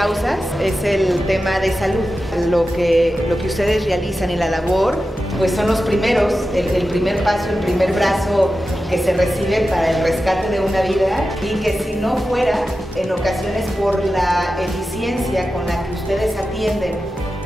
causas es el tema de salud. Lo que, lo que ustedes realizan en la labor, pues son los primeros, el, el primer paso, el primer brazo que se recibe para el rescate de una vida y que si no fuera, en ocasiones por la eficiencia con la que ustedes atienden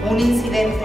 un incidente,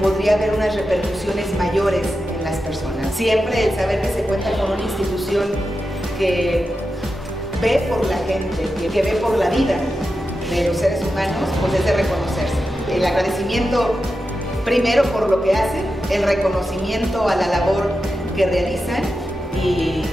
podría haber unas repercusiones mayores en las personas. Siempre el saber que se cuenta con una institución que ve por la gente, que ve por la vida de los seres humanos, pues es de reconocerse. El agradecimiento primero por lo que hacen, el reconocimiento a la labor que realizan y,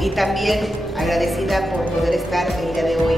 y también agradecida por poder estar el día de hoy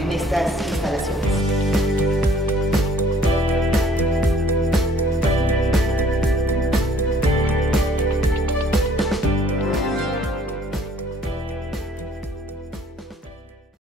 en estas instalaciones.